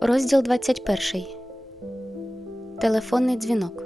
Розділ 21. Телефонний дзвінок.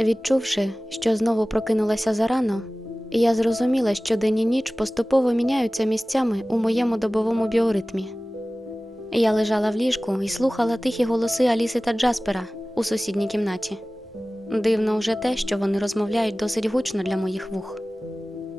Відчувши, що знову прокинулася зарано, я зрозуміла, що день і ніч поступово міняються місцями у моєму добовому біоритмі. Я лежала в ліжку і слухала тихі голоси Аліси та Джаспера у сусідній кімнаті. Дивно вже те, що вони розмовляють досить гучно для моїх вух.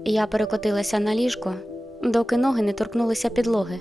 Я перекотилася на ліжко, доки ноги не торкнулися підлоги,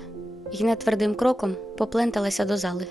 і нетвердим кроком попленталася до зали.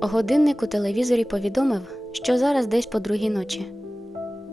Годинник у телевізорі повідомив, що зараз десь по другій ночі.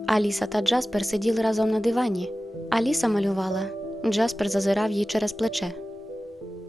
Аліса та Джаспер сиділи разом на дивані. Аліса малювала, Джаспер зазирав їй через плече.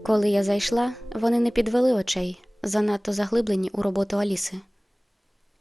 Коли я зайшла, вони не підвели очей, занадто заглиблені у роботу Аліси.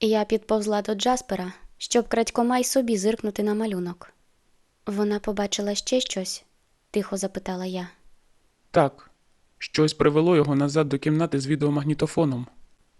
Я підповзла до Джаспера, щоб крадькома й собі зиркнути на малюнок. Вона побачила ще щось? тихо запитала я. Так, щось привело його назад до кімнати з відеомагнітофоном.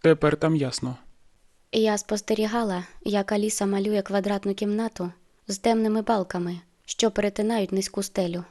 Тепер там ясно. Я спостерігала, як Аліса малює квадратну кімнату з темними балками, що перетинають низьку стелю.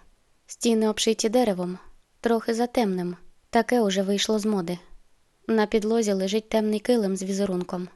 Стіни обшиті деревом, трохи затемним, таке уже вийшло з моди. На підлозі лежить темний килим з візерунком.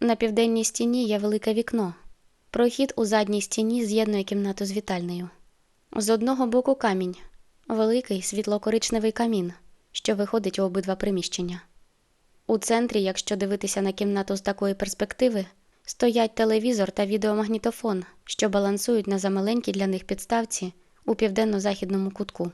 На південній стіні є велике вікно. Прохід у задній стіні з'єднує кімнату з вітальнею. З одного боку камінь, великий світло-коричневий камін, що виходить у обидва приміщення. У центрі, якщо дивитися на кімнату з такої перспективи, стоять телевізор та відеомагнітофон, що балансують на замаленькій для них підставці у південно-західному кутку.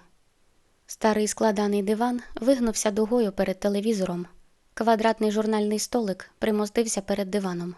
Старий складаний диван вигнувся дугою перед телевізором. Квадратний журнальний столик примостився перед диваном.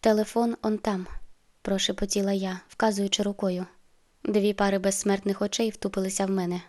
Телефон он там, прошепотіла я, вказуючи рукою. Дві пари безсмертних очей втупилися в мене.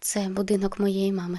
Це будинок моєї мами.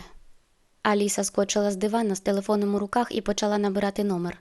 Аліса скочила з дивана з телефоном у руках і почала набирати номер.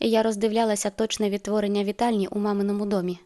Я роздивлялася точне відтворення вітальні у маминому домі.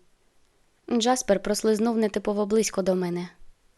Джаспер прослизнув нетипово близько до мене,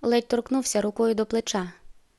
ледь торкнувся рукою до плеча.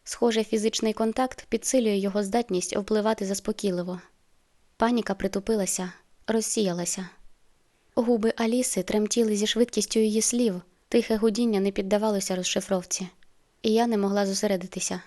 Схоже, фізичний контакт підсилює його здатність впливати заспокійливо. Паніка притупилася, розсіялася. Губи Аліси тремтіли зі швидкістю її слів, тихе гудіння не піддавалося розшифровці, і я не могла зосередитися.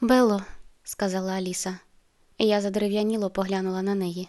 Бело, сказала Аліса. Я задерев'яніло поглянула на неї.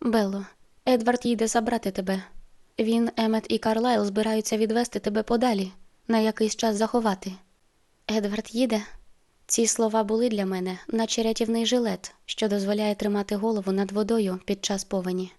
Бело, Едвард їде забрати тебе. Він, Емет і Карлайл збираються відвести тебе подалі, на якийсь час заховати. Едвард їде. Ці слова були для мене, наче рятівний жилет, що дозволяє тримати голову над водою під час повені.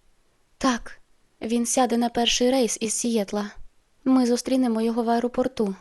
Так, він сяде на перший рейс із Сієтла. Ми зустрінемо його в аеропорту.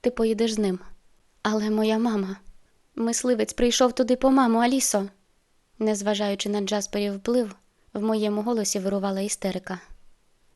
Ти поїдеш з ним. Але моя мама. Мисливець прийшов туди по маму, Алісо. Незважаючи на Джасперів вплив, в моєму голосі вирувала істерика.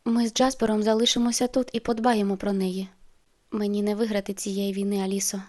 Ми з Джаспером залишимося тут і подбаємо про неї. Мені не виграти цієї війни, Алісо.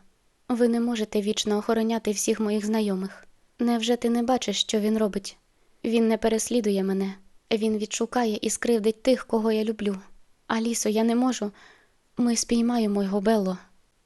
Ви не можете вічно охороняти всіх моїх знайомих. Невже ти не бачиш, що він робить? Він не переслідує мене, він відшукає і скривдить тих, кого я люблю. Алісо, я не можу. Ми спіймаємо його Белло,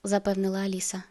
запевнила Аліса.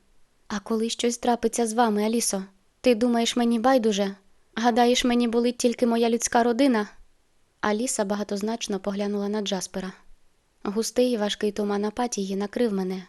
А коли щось трапиться з вами, Алісо, ти думаєш мені байдуже? Гадаєш, мені болить тільки моя людська родина? Аліса багатозначно поглянула на Джаспера. Густий і важкий туман апатії накрив мене,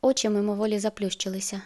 очі мимоволі заплющилися.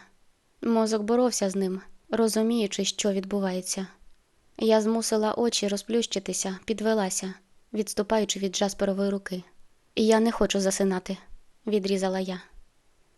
Мозок боровся з ним, розуміючи, що відбувається. Я змусила очі розплющитися, підвелася, відступаючи від Джасперової руки. Я не хочу засинати, відрізала я.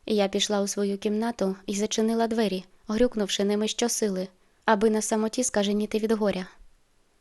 Я пішла у свою кімнату і зачинила двері, грюкнувши ними щосили, аби на самоті скаженіти від горя.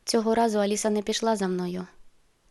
Цього разу Аліса не пішла за мною.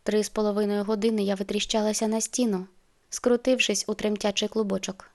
Три з половиною години я витріщалася на стіну, скрутившись у тремтячий клубочок.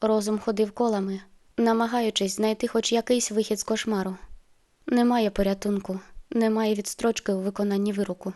Розум ходив колами, намагаючись знайти хоч якийсь вихід з кошмару. Немає порятунку, немає відстрочки у виконанні вироку.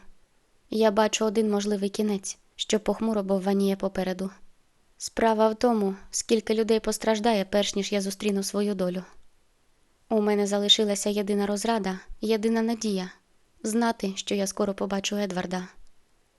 Я бачу один можливий кінець, що похмуро бовваніє попереду. Справа в тому, скільки людей постраждає, перш ніж я зустріну свою долю. У мене залишилася єдина розрада, єдина надія знати, що я скоро побачу Едварда.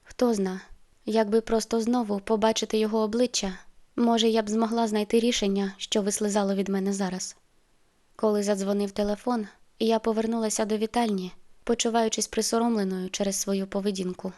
Хто зна, якби просто знову побачити його обличчя, може, я б змогла знайти рішення, що вислизало від мене зараз. Коли задзвонив телефон, я повернулася до вітальні, почуваючись присоромленою через свою поведінку.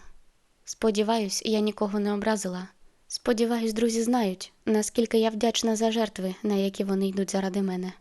Сподіваюсь, я нікого не образила Сподіваюсь, друзі знають, наскільки я вдячна за жертви, на які вони йдуть заради мене.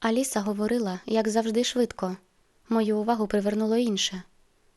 Аліса говорила, як завжди, швидко. Мою увагу привернуло інше.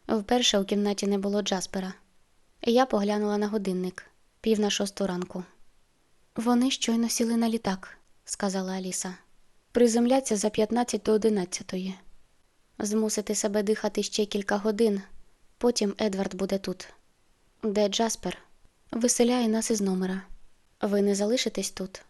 Вперше у кімнаті не було Джаспера. Я поглянула на годинник пів на шосту ранку. Вони щойно сіли на літак, сказала Аліса. Приземляться за 15 до 11. Змусити себе дихати ще кілька годин, потім Едвард буде тут. Де Джаспер? Виселяє нас із номера. Ви не залишитесь тут?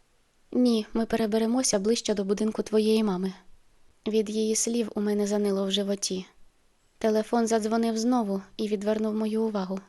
Ні, ми переберемося ближче до будинку твоєї мами. Від її слів у мене занило в животі. Телефон задзвонив знову і відвернув мою увагу.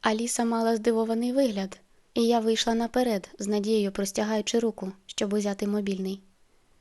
Аліса мала здивований вигляд, і я вийшла наперед, з надією простягаючи руку, щоб узяти мобільний.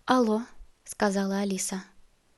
Алло, сказала Аліса.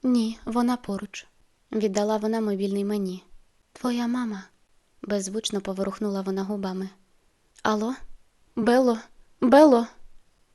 Ні, вона поруч. Віддала вона мобільний мені. Твоя мама. беззвучно поворухнула вона губами. Алло? Бело, Бело.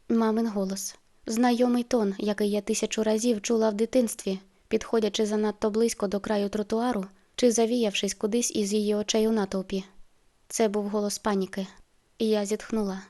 Мамин голос. Знайомий тон, який я тисячу разів чула в дитинстві, підходячи занадто близько до краю тротуару чи завіявшись кудись із її очей у натовпі. Це був голос паніки, і я зітхнула.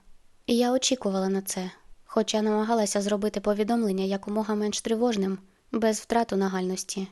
Я очікувала на це, хоча намагалася зробити повідомлення якомога менш тривожним, без втрату нагальності.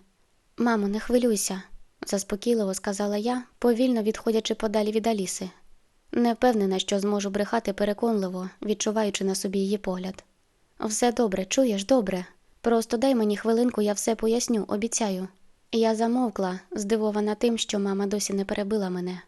Мамо, не хвилюйся, заспокійливо сказала я, повільно відходячи подалі від Аліси. Не впевнена, що зможу брехати переконливо, відчуваючи на собі її погляд. Все добре, чуєш, добре. Просто дай мені хвилинку, я все поясню, обіцяю. Я замовкла, здивована тим, що мама досі не перебила мене.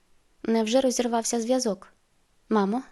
Невже розірвався зв'язок? Мамо?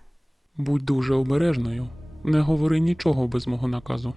Будь дуже обережною. Не говори нічого без мого наказу.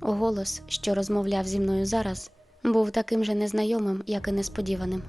Голос, що розмовляв зі мною зараз, був таким же незнайомим, як і несподіваним.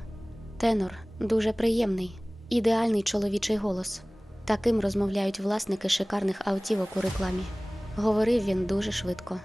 Тенор дуже приємний, ідеальний чоловічий голос. Таким розмовляють власники шикарних автівок у рекламі. Говорив він дуже швидко.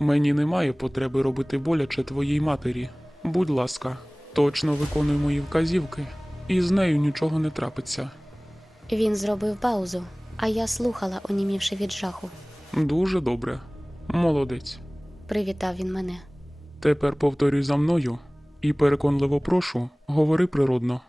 Мені немає потреби робити боляче твоїй матері. Будь ласка, точно виконуй мої вказівки, і з нею нічого не трапиться. Він зробив паузу, а я слухала, онімівши від жаху. Дуже добре. Молодець. Привітав він мене. Тепер повторюй за мною і переконливо прошу, говори природно.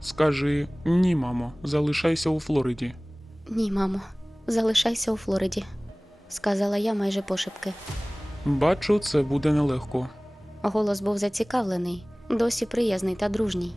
Скажи ні, мамо, залишайся у Флориді. Ні, мамо, залишайся у Флориді, сказала я майже пошепки. Бачу, це буде нелегко. Голос був зацікавлений, досі приязний та дружній.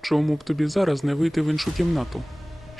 Чому б тобі зараз не вийти в іншу кімнату?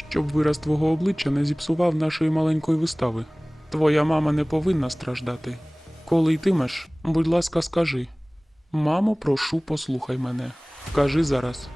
Щоб вираз твого обличчя не зіпсував нашої маленької вистави. Твоя мама не повинна страждати. Коли йтимеш, будь ласка, скажи. Мамо, прошу, послухай мене. Кажи зараз.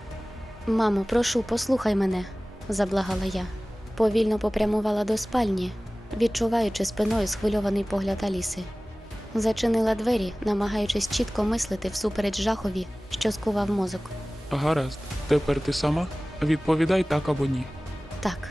Мамо, прошу, послухай мене, заблагала я. Повільно попрямувала до спальні, відчуваючи спиною схвильований погляд Аліси. Зачинила двері, намагаючись чітко мислити всупереч жахові, що скував мозок. Гаразд, тепер ти сама? Відповідай так або ні. Так,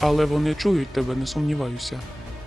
Але вони чують тебе, не сумніваюся.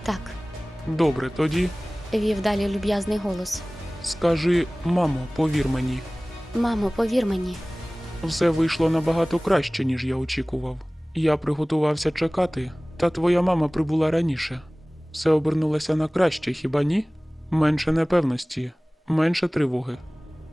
так, Добре, тоді вів далі люб'язний голос. скажи, мамо, повір мені, Мамо, повір мені, все вийшло набагато краще, ніж я очікував. Я приготувався чекати, та твоя мама прибула раніше. Все обернулося на краще, хіба ні? Менше непевності, менше тривоги.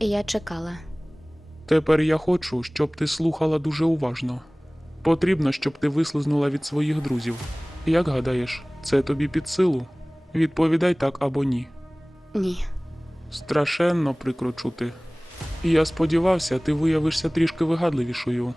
я чекала. Тепер я хочу, щоб ти слухала дуже уважно. Потрібно, щоб ти вислизнула від своїх друзів. Як гадаєш, це тобі під силу? Відповідай так або ні. Ні, Страшенно прикро чути. Я сподівався, ти виявишся трішки вигадливішою.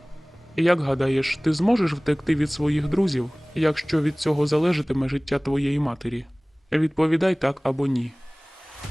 Як гадаєш, ти зможеш втекти від своїх друзів, якщо від цього залежатиме життя твоєї матері? Відповідай так або ні.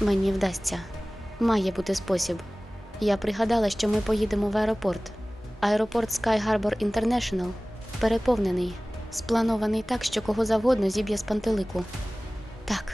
мені вдасться. Має бути спосіб. Я пригадала, що ми поїдемо в аеропорт. Аеропорт Sky Harbor International переповнений, спланований так, що кого завгодно зіб'є з пантелику. Так,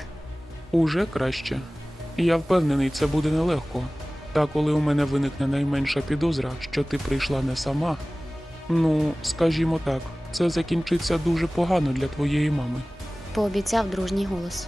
Уже краще. Я впевнений, це буде нелегко. Та коли у мене виникне найменша підозра, що ти прийшла не сама. Ну, скажімо так, це закінчиться дуже погано для твоєї мами. пообіцяв дружній голос.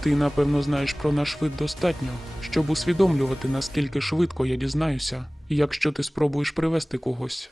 Ти, напевно, знаєш про наш вид достатньо, щоб усвідомлювати, наскільки швидко я дізнаюся, якщо ти спробуєш привести когось.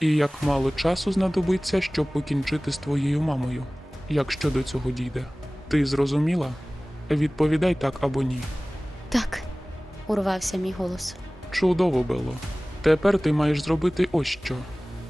І як мало часу знадобиться, щоб покінчити з твоєю мамою, якщо до цього дійде. Ти зрозуміла? Відповідай так або ні. Так, урвався мій голос. Чудово, Бело. Тепер ти маєш зробити ось що.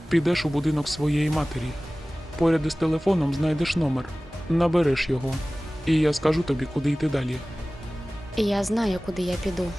Підеш у будинок своєї матері. Поряд із телефоном знайдеш номер, набереш його, і я скажу тобі, куди йти далі. Я знаю, куди я піду,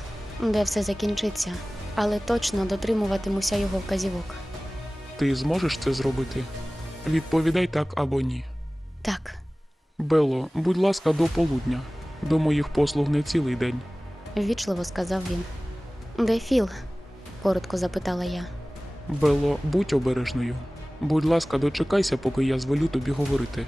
де все закінчиться, але точно дотримуватимуся його вказівок. Ти зможеш це зробити? Відповідай так або ні. Так, Бело, будь ласка, до полудня. До моїх послуг не цілий день. ввічливо сказав він. Де Філ? коротко запитала я. Бело, будь обережною. Будь ласка, дочекайся, поки я звелю тобі говорити.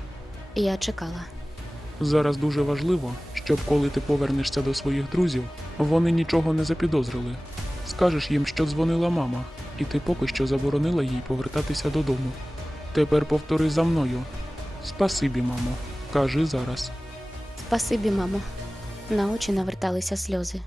Я чекала. Зараз дуже важливо, щоб коли ти повернешся до своїх друзів, вони нічого не запідозрили. Скажеш їм, що дзвонила мама, і ти поки що заборонила їй повертатися додому. Тепер повтори за мною. Спасибі, мамо. Кажи зараз. Спасибі, мамо. На очі наверталися сльози.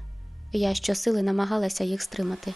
Я щосили намагалася їх стримати.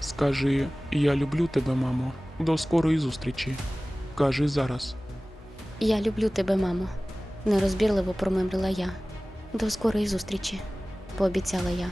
Скажи, я люблю тебе, мамо. До скорої зустрічі. Кажи зараз. Я люблю тебе, мамо, нерозбірливо промимрила я. До скорої зустрічі, пообіцяла я.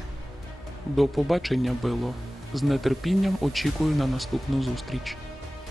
До побачення, Бело. З нетерпінням очікую на наступну зустріч.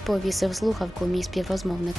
Повісив слухавку мій співрозмовник.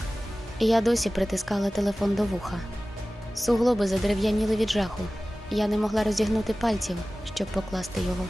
Я досі притискала телефон до вуха. Суглоби задерев'яніли від жаху. Я не могла розігнути пальців, щоб покласти його.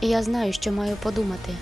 Я знаю, що маю подумати.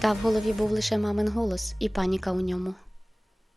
Та в голові був лише мамин голос і паніка у ньому.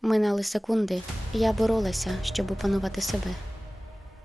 Минали секунди, я боролася, щоб опанувати себе.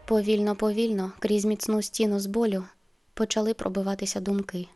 Повільно, повільно, крізь міцну стіну з болю, почали пробиватися думки.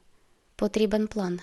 Потрібен план.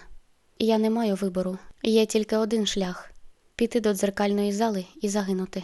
Я не маю вибору. Є тільки один шлях піти до дзеркальної зали і загинути.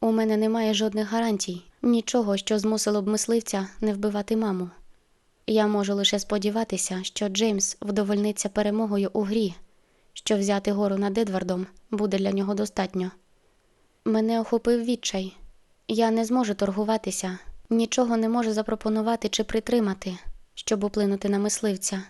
У мене немає жодних гарантій, нічого, що змусило б мисливця не вбивати маму. Я можу лише сподіватися, що Джеймс вдовольниться перемогою у грі, що взяти гору над Едвардом буде для нього достатньо. Мене охопив відчай. Я не зможу торгуватися, нічого не можу запропонувати чи притримати, щоб уплинути на мисливця.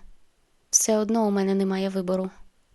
Все одно у мене немає вибору.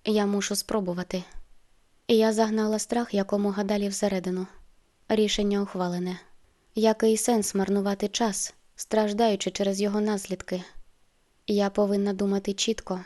Я мушу спробувати. І я загнала страх якомога далі всередину. Рішення ухвалене. Який сенс марнувати час, страждаючи через його наслідки? Я повинна думати чітко,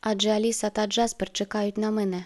адже Аліса та Джаспер чекають на мене.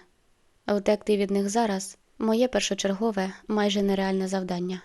Втекти від них зараз моє першочергове, майже нереальне завдання.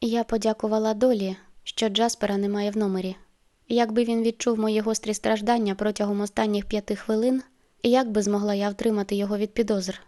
Я подякувала долі, що Джаспера немає в номері. Якби він відчув мої гострі страждання протягом останніх п'яти хвилин, як би змогла я втримати його від підозр?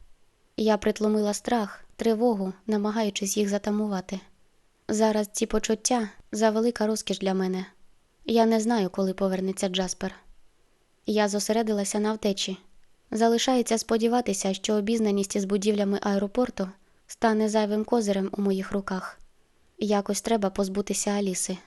Я притломила страх, тривогу, намагаючись їх затамувати. Зараз ці почуття завелика розкіш для мене. Я не знаю, коли повернеться Джаспер. Я зосередилася на втечі. Залишається сподіватися, що обізнаність із будівлями аеропорту стане зайвим козирем у моїх руках. Якось треба позбутися Аліси.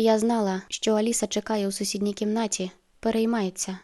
Я знала, що Аліса чекає у сусідній кімнаті, переймається.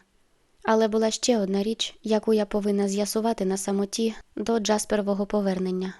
Але була ще одна річ, яку я повинна з'ясувати на самоті до Джасперового повернення.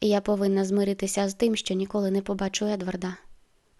Я повинна змиритися з тим, що ніколи не побачу Едварда.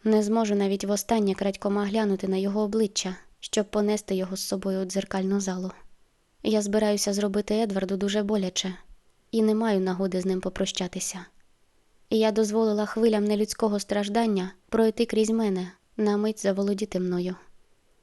Не зможу навіть востаннє крадькома глянути на його обличчя, щоб понести його з собою у дзеркальну залу. Я збираюся зробити Едварду дуже боляче і не маю нагоди з ним попрощатися. І я дозволила хвилям нелюдського страждання пройти крізь мене, на мить заволодіти мною.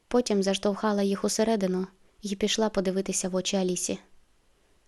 Потім заштовхала їх усередину і пішла подивитися в очі Алісі.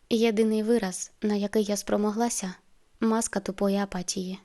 Єдиний вираз, на який я спромоглася, маска тупої апатії.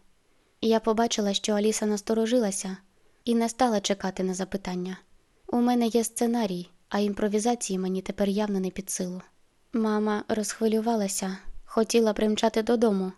Я побачила, що Аліса насторожилася і не стала чекати на запитання. У мене є сценарій, а імпровізації мені тепер явно не під силу. Мама розхвилювалася, хотіла примчати додому,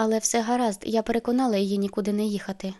але все гаразд, я переконала її нікуди не їхати.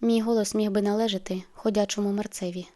Мій голос міг би належати ходячому мерцеві.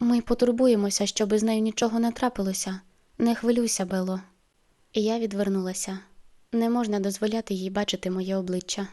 Ми потурбуємося, щоб із нею нічого не трапилося. Не хвилюйся, Бело. Я відвернулася. Не можна дозволяти їй бачити моє обличчя.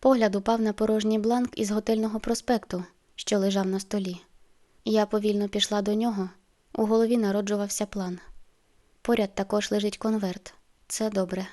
Погляд упав на порожній бланк із готельного проспекту, що лежав на столі. Я повільно пішла до нього, у голові народжувався план. Поряд також лежить конверт. Це добре.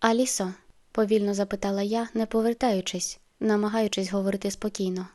Алісо, повільно запитала я, не повертаючись, намагаючись говорити спокійно.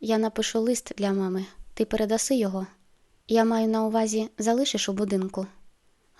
Я напишу лист для мами. Ти передаси його? Я маю на увазі, залишиш у будинку.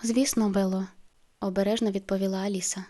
Звісно, Бело, обережно відповіла Аліса.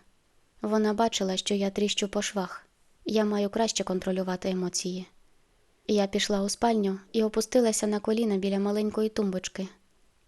Вона бачила, що я тріщу по швах. Я маю краще контролювати емоції. Я пішла у спальню і опустилася на коліна біля маленької тумбочки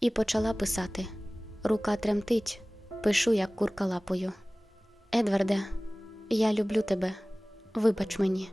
і почала писати. Рука тремтить, пишу, як курка лапою. Едварде, я люблю тебе. Вибач мені.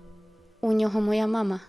У нього моя мама.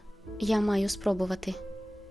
Я маю спробувати.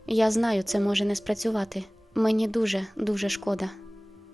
Я знаю, це може не спрацювати. Мені дуже, дуже шкода.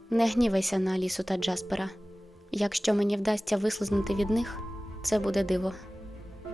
Не гнівайся на Алісу та Джаспера. Якщо мені вдасться вислизнути від них, це буде диво.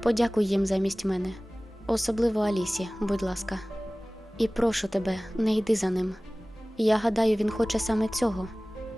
Подякуй їм замість мене, особливо Алісі, будь ласка. І прошу тебе, не йди за ним. Я гадаю, він хоче саме цього.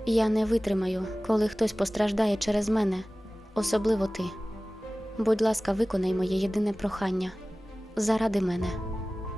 Я не витримаю, коли хтось постраждає через мене, особливо ти. Будь ласка, виконай моє єдине прохання заради мене.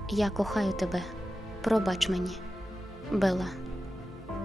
Я кохаю тебе. Пробач мені, Бела.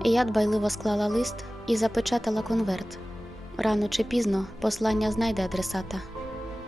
Я дбайливо склала лист і запечатала конверт. Рано чи пізно послання знайде адресата.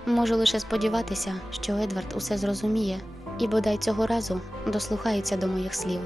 Можу лише сподіватися, що Едвард усе зрозуміє і бодай цього разу дослухається до моїх слів.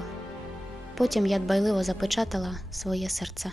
Потім я дбайливо запечатала своє серце.